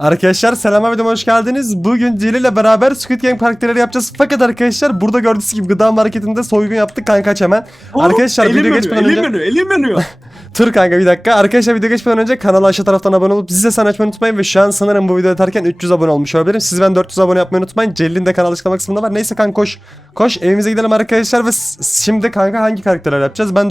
Arkadaşlar selam videoma hoş geldiniz. Bugün Cili ile beraber Squid Game karakterleri yapacağız. Fakat arkadaşlar burada gördüğünüz gibi gıda marketinde soygun yaptık kanka hemen. Arkadaşlar elim video geçmeden elim önce... yanıyor, elim. Dur kanka bir dakika. Arkadaşlar video geçmeden önce kanala aşağı taraftan abone olup zil sesini açmayı unutmayın. Ve şu an sanırım bu videoyu atarken 300 abone olmuş olabilirim. Siz ben 400 abone yapmayı unutmayın. Celil'in de kanal açıklama kısmında var. Neyse kanka koş. Koş evimize gidelim arkadaşlar. Ve şimdi kanka hangi karakterler yapacağız? Ben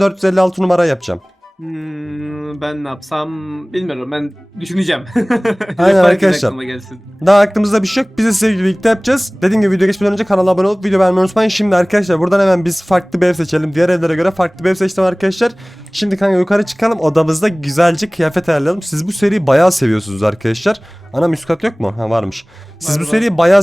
456 numara yapacağım. Hmm, ben ne yapsam bilmiyorum. Ben düşüneceğim. Aynen arkadaşlar. gelsin. Daha aklımızda bir şey yok. Biz de sizle birlikte yapacağız. Dediğim gibi video geçmeden önce kanala abone olup video beğenmeyi unutmayın. Şimdi arkadaşlar buradan hemen biz farklı bir ev seçelim. Diğer evlere göre farklı bir ev seçtim arkadaşlar. Şimdi kanka yukarı çıkalım. Odamızda güzelce kıyafet ayarlayalım. Siz bu seriyi bayağı seviyorsunuz arkadaşlar. Anam üst kat yok mu? Ha varmış. Siz bu seriyi bayağı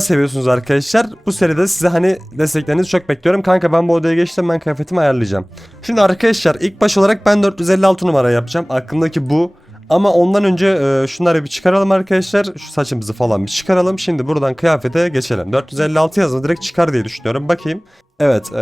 seviyorsunuz arkadaşlar. Bu seride size hani desteklerinizi çok bekliyorum. Kanka ben bu odaya geçtim. Ben kıyafetimi ayarlayacağım. Şimdi arkadaşlar ilk baş olarak ben 456 numara yapacağım. Aklımdaki bu. Ama ondan önce e, şunları bir çıkaralım arkadaşlar. Şu saçımızı falan bir çıkaralım. Şimdi buradan kıyafete geçelim. 456 yazın direkt çıkar diye düşünüyorum. Bakayım. Evet e,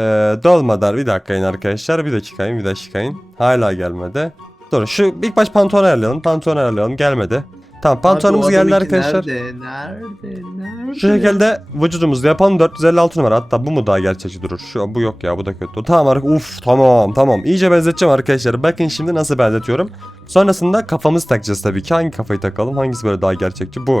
dolmadan bir dakikayın arkadaşlar. Bir dakikayın bir dakikayın. Hala gelmedi. Dur şu ilk baş pantolon ayarlayalım. Pantolon ayarlayalım gelmedi. Tamam pantolonumuz geldi arkadaşlar. Nerede? Nerede? Nerede? Şu şekilde vücudumuzda yapalım 456 numara. Hatta bu mu daha gerçekçi durur? Şu bu yok ya bu da kötü. Tamam ar- uf tamam tamam. İyice benzeteceğim arkadaşlar. Bakın şimdi nasıl benzetiyorum. Sonrasında kafamız takacağız tabii ki. Hangi kafayı takalım? Hangisi böyle daha gerçekçi? Bu.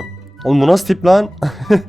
Oğlum bu nasıl tip lan?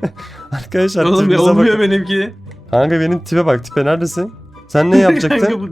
arkadaşlar Oğlum ya olmuyor bakın. benimki. Kanka benim tipe bak. Tipe neredesin? Sen ne yapacaktın? Kanka bu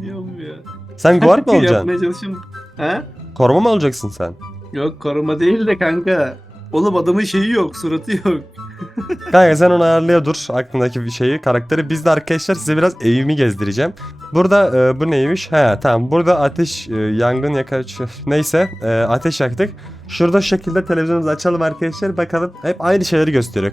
niye olmuyor? sen guard mı olacaksın? Yapmaya çalışıyorum. He? Koruma mı olacaksın sen? Yok koruma değil de kanka. Oğlum adamın şeyi yok, suratı yok. Kanka sen onu ayarlaya dur aklındaki bir şeyi karakteri. Biz de arkadaşlar size biraz evimi gezdireceğim. Burada e, bu neymiş? He tamam burada ateş e, yangın yakar neyse e, ateş yaktık. Şurada şu şekilde televizyonumuzu açalım arkadaşlar bakalım. Hep aynı şeyleri gösteriyor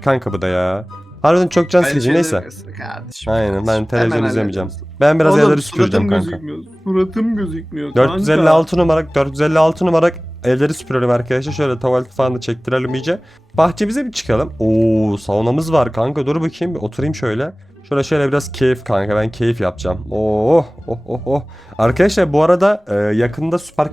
kanka bu da ya. Harbiden çok can sıkıcı neyse. Kardeşim, Aynen ben televizyon Hemen izlemeyeceğim. hallederiz. Ben biraz Oğlum, evleri süpüreceğim suratım kanka. Gözükmüyor. Suratım gözükmüyor kanka. 456 numara 456 numara evleri süpürelim arkadaşlar. Şöyle tuvalet falan da çektirelim iyice. Bahçemize bir çıkalım. Oo saunamız var kanka. Dur bakayım bir oturayım şöyle. Şöyle şöyle biraz keyif kanka ben keyif yapacağım. Oh oh oh oh. Arkadaşlar bu arada e, yakında süper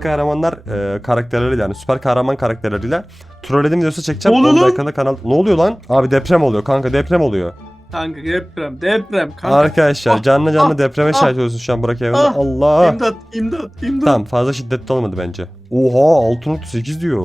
kahramanlar e, karakterleriyle yani süper kahraman karakterleriyle trolledim videosu çekeceğim. Onu da yakında kanal. Ne oluyor lan? Abi deprem oluyor kanka deprem oluyor. Kanka deprem, deprem kanka. Arkadaşlar Ah, canlı canlı ah, depreme ah, şahit olsun şu an Burak evinde. ah. Allah. İmdat, imdat, imdat. Tamam fazla şiddetli olmadı bence. Oha 6.8 diyor.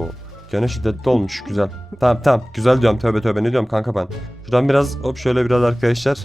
Gene şiddetli olmuş güzel. Tamam tamam güzel diyorum tövbe tövbe ne diyorum kanka ben. Şuradan biraz hop şöyle biraz arkadaşlar.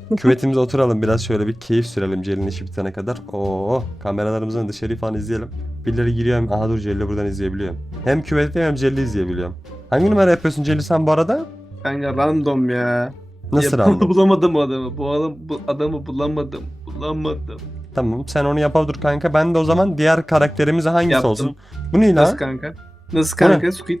Küvetimize oturalım biraz şöyle bir keyif sürelim Celil'in işi bitene kadar. Oo kameralarımızın dışarıyı falan izleyelim. Birileri giriyor. Aha dur Celil'i buradan izleyebiliyorum. Hem küvette hem Celil'i izleyebiliyorum. Hangi numara yapıyorsun Celil sen bu arada? Kanka random ya. Nasıl Ya, random? Bulamadım o adamı. Bu adam bu adamı bulamadım. Bulamadım. Tamam sen onu yap dur kanka. Ben de o zaman diğer karakterimize hangisi Yaptım. olsun? Bu ne Nasıl lan? kanka? Nasıl kanka? Squid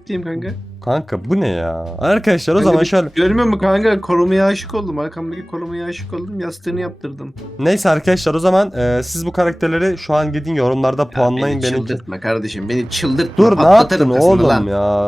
Game kanka. Kanka bu ne ya? Arkadaşlar o Kanka zaman bir- şöyle. Görmüyor musun kanka? Korumaya aşık oldum. Arkamdaki korumaya aşık oldum. Yastığını yaptırdım. Neyse arkadaşlar o zaman e, siz bu karakterleri şu an gidin yorumlarda puanlayın beni çıldırtma kardeşim. Beni çıldırtma. Dur ne Patlatırım yaptın kafasını oğlum lan.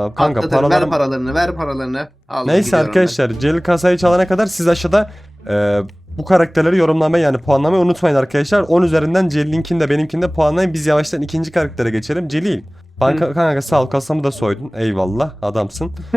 ya? Kanka Patlatırım. Ver paralarım. paralarını. Ver paralarını. Al, Neyse gidiyorum arkadaşlar Celil kasayı çalana kadar siz aşağıda e, bu karakterleri yorumlamayı yani puanlamayı unutmayın arkadaşlar. 10 üzerinden Celil'inkini de benimkini de puanlayın. Biz yavaştan ikinci karaktere geçelim. Celil. Banka, kanka sağ ol kasamı da soydun. Eyvallah adamsın.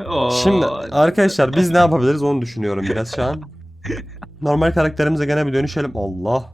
ben. Şimdi arkadaşlar biz ne yapabiliriz onu düşünüyorum biraz şu an. Normal karakterimize gene bir dönüşelim. Allah.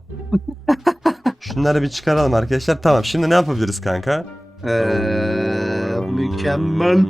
Şunları bir çıkaralım arkadaşlar. Tamam şimdi ne yapabiliriz kanka? Eee, mükemmel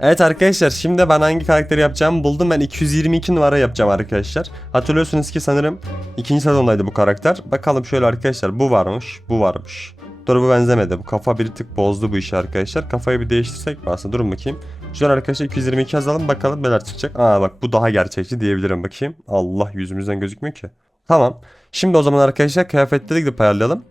Evet arkadaşlar şimdi ben hangi karakteri yapacağımı buldum. Ben 222 numara yapacağım arkadaşlar. Hatırlıyorsunuz ki sanırım ikinci sezondaydı bu karakter. Bakalım şöyle arkadaşlar bu varmış bu varmış. Dur benzemedi. Bu kafa bir tık bozdu bu işi arkadaşlar. Kafayı bir değiştirsek mi aslında? Durun bakayım. Şöyle arkadaşlar 222 yazalım bakalım neler çıkacak. Aa bak bu daha gerçekçi diyebilirim bakayım. Allah yüzümüzden gözükmüyor ki. Tamam. Şimdi o zaman arkadaşlar kıyafetleri gidip ayarlayalım.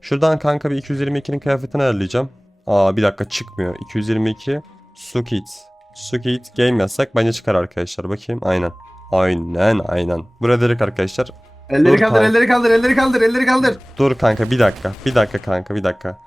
Şuradan kanka bir 222'nin kıyafetini ayarlayacağım. Aa bir dakika çıkmıyor. 222 Sukit. Sukit game yazsak bence çıkar arkadaşlar. Bakayım aynen. Aynen aynen. Burada direkt arkadaşlar. Elleri Dur kaldır, kanka. elleri kaldır, elleri kaldır, elleri kaldır. Dur kanka bir dakika. Bir dakika kanka bir dakika.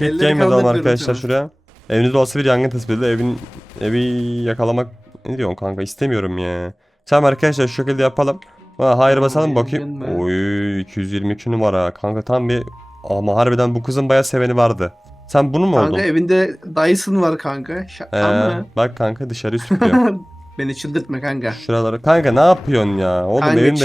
Elleri game kaldırıyorum arkadaşlar sana. şuraya. Evinizde olsa bir yangın tespit edildi. Evin evi yakalamak ne diyorsun kanka istemiyorum ya. Tamam arkadaşlar şu şekilde yapalım. Ha, hayır basalım bakayım. Yangın mı? Oy 222 numara kanka tam bir ama harbiden bu kızın bayağı seveni vardı. Sen bunu mu oldun? Kanka evinde Dyson var kanka. Şaka Ee, mı? bak kanka dışarıyı süpürüyor. beni çıldırtma kanka. Şuraları. Kanka ne yapıyorsun ya? Oğlum kanka evimde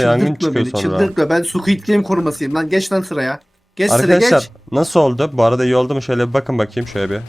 yangın çıkıyor beni sonra. çıldırtma. Ben Squid Game korumasıyım lan. Geç lan sıraya. Geç sıraya Arkadaşlar geç. nasıl oldu? Bu arada iyi oldu mu? Şöyle bir bakın bakayım şöyle bir.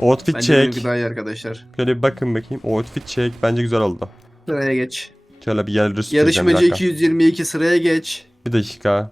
Outfit Bence check. benimki daha iyi arkadaşlar. Şöyle bir bakın bakayım. Outfit check. Bence güzel oldu. Sıraya geç. Şöyle bir süpüreceğim bir Yarışmacı dakika. 222 sıraya geç. Bir dakika.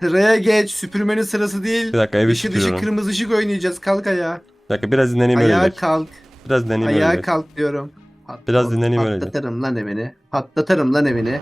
Sıraya geç. Süpürmenin sırası değil. Bir dakika evi Işık dışı kırmızı ışık oynayacağız. Kalk ayağa. Bir dakika biraz dinleneyim öyle Ayağa gidelim. kalk. Biraz dinleneyim öyle Ayağa gidelim. kalk diyorum. Pat- Biraz dinleneyim öyle Patlatırım lan evini. Patlatırım lan evini.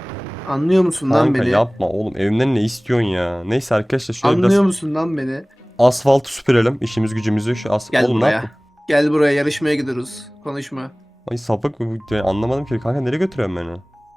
Anlıyor musun lan Kanka beni? yapma oğlum evimden ne istiyorsun ya? Neyse arkadaşlar şöyle Anlıyor biraz musun lan beni? asfaltı süpürelim. İşimiz gücümüzü şu as Gel oğlum ne buraya. yaptın? Gel buraya yarışmaya gidiyoruz. Konuşma. Ay sapık mı bu? Ben anlamadım ki. Kanka nereye götürüyorsun beni?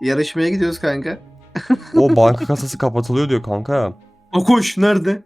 Yarışmaya gidiyoruz kanka. O banka kasası kapatılıyor diyor kanka. O koş nerede?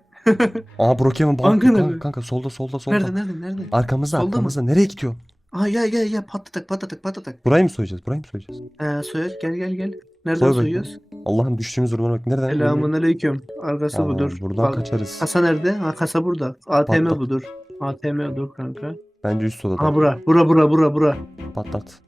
Aha Brookhaven banka Banka kanka, kanka solda solda solda. Nerede nerede nerede? Arkamızda Solda mı? arkamızda. Nereye gidiyor? Aa gel gel gel patlatak patlatak patlatak. Burayı mı soyacağız? Burayı mı soyacağız? Ee, soyar gel gel gel. Nereden Soy soyuyoruz? Allah'ım düştüğümüz duruma bak. Nereden? Selamun aleyküm. Arkası Aa, budur. Buradan Bak, kaçarız. Kasa nerede? Ha kasa burada. ATM Patlat. budur. ATM dur kanka. Bence üst odada. Ha bura. Bura bura bura bura. Patlat.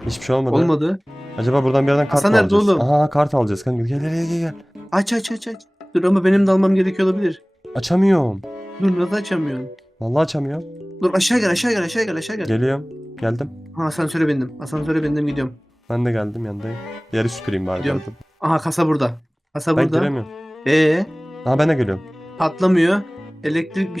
Hiçbir şey olmadı. Olmadı. Acaba buradan bir yerden kart Hasan mı nerede alacağız? oğlum? Aha kart alacağız kanka. Gel gel gel gel, gel. Aç aç aç aç. Dur ama benim de almam gerekiyor olabilir. Açamıyorum. Dur nasıl açamıyorum? Vallahi açamıyorum. Dur aşağı gel aşağı gel aşağı gel aşağı gel. Geliyorum. Geldim. Ha asansöre bindim. Asansöre bindim gidiyorum. Ben de geldim yandayım. Yeri süpüreyim bari. Gidiyorum. geldim. Aha kasa burada. Kasa Ben burada. giremiyorum. Ee Aha ben de geliyorum. patlamıyor. Elektrik bir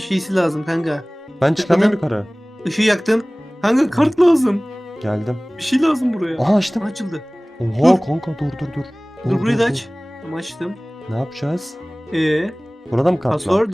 şeysi lazım kanka. Ben çıkamıyorum yukarı. Işığı yaktım. Kanka kart lazım. Geldim. Bir şey lazım buraya. Aha açtım. Açıldı. Oha Dur. kanka dur dur dur. Dur, burayı da aç. Tamam açtım. Ne yapacağız? Ee Burada mı kart kasa var?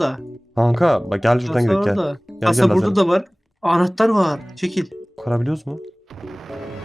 Kanka bak gel şuradan gidelim gel. Gel gel burada lazer. da var. Anahtar var. Çekil. Kurabiliyoruz mu?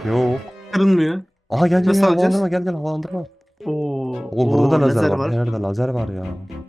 Yok. Kırılmıyor. Aha gel gel Nasıl gel alacağız? havalandırma gel gel havalandırma. Oo. Oğlum burada oo, da lazer, var. Nerede lazer var ya.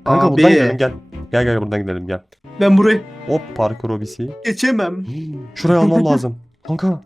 Kanka Abi. buradan gidelim gel. Gel gel buradan gidelim gel. Ben burayı Hop parkur obisi. geçemem. Şurayı almam lazım. Kanka.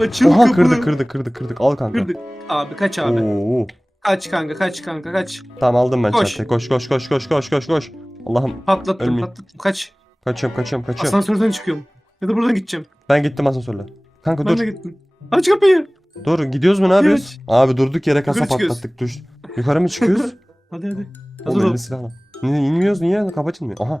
Açıl Aha kapını. kırdık kırdık kırdık kırdık. Al kanka. Kırdık. Abi kaç abi. Oo. Kaç kanka kaç kanka kaç. Tamam aldım ben Koş. çantayı. Koş koş koş koş koş koş koş. Allah'ım Patlattım Ölmeyeyim. patlattım. Kaç. kaçıyorum kaçıyorum kaçıyorum. Asansörden çıkıyorum. Ya da buradan gideceğim. Ben gittim asansörle. Kanka Ben dur. de gittim. Aç kapıyı. Dur gidiyoruz mu ne yapıyoruz? Abi durduk yere kasa Yukarı çıkıyoruz. patlattık düş. Yukarı mı çıkıyoruz? Hadi hadi. Oğlum Hazır ol. elinde silah var. Niye inmiyoruz niye? Kapı açılmıyor. Aha.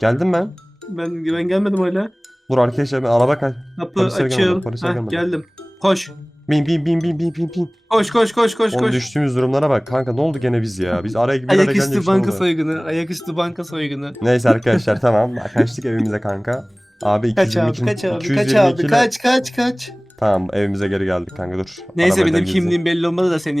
Geldim ben. Ben, ben gelmedim hala. Dur arkadaşlar ben araba kay. Kapı Polisler gelmedi, açıl. polisler Heh, gelmedi. geldim. Koş. Bin bin bin bin bin bin bin. Koş koş koş koş Oğlum koş. düştüğümüz durumlara bak. Kanka ne oldu gene biz ya? Biz araya bir araya gelince bir Ayaküstü şey banka oldu. soygunu. Ayaküstü banka soygunu. Neyse arkadaşlar tamam. Kaçtık evimize kanka. Abi Kaç abi 222 kaç abi kaç 222 abi ile- kaç kaç kaç. Tamam evimize geri geldik kanka dur. Neyse benim temizle. kimliğim belli olmadı da seni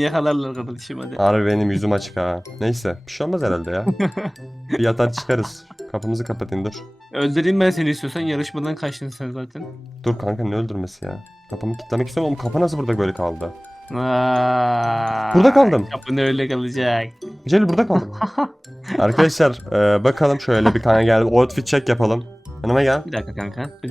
yakalarlar kardeşim hadi. Harbi benim yüzüm açık ha. Neyse bir şey olmaz herhalde ya. bir yatar çıkarız. Kapımızı kapatın dur. Öldüreyim ben seni istiyorsan yarışmadan kaçtın sen zaten. Dur kanka ne öldürmesi ya. Kapımı kilitlemek istiyorum ama kapı nasıl burada böyle kaldı? Aa, Burada kaldım. Kapın öyle kalacak. Celil burada kaldım. Arkadaşlar e, bakalım şöyle bir kanka gel outfit check yapalım. Yanıma gel. Bir dakika kanka. Bir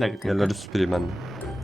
dakika kanka. Yerleri süpüreyim ben de.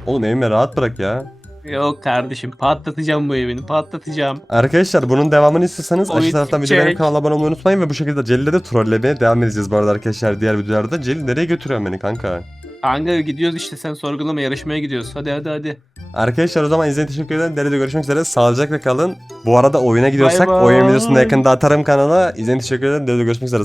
Oğlum evimi rahat bırak ya. Yok kardeşim patlatacağım bu evini patlatacağım. Arkadaşlar bunun devamını istiyorsanız aşağı taraftan video benim kanala abone olmayı unutmayın ve bu şekilde Celil'le de trollemeye devam edeceğiz bu arada arkadaşlar diğer videolarda. Celil nereye götürüyorsun beni kanka? Kanka gidiyoruz işte sen sorgulama yarışmaya gidiyoruz. Hadi hadi hadi. Arkadaşlar o zaman izlediğiniz için teşekkür ederim. Derede görüşmek üzere. Sağlıcakla kalın. Bu arada oyuna gidiyorsak Bay bay. oyun videosunu da yakında atarım kanala. İzlediğiniz için teşekkür ederim. Derede görüşmek üzere.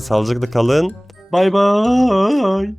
Sağlıcakla kalın. Bay bay.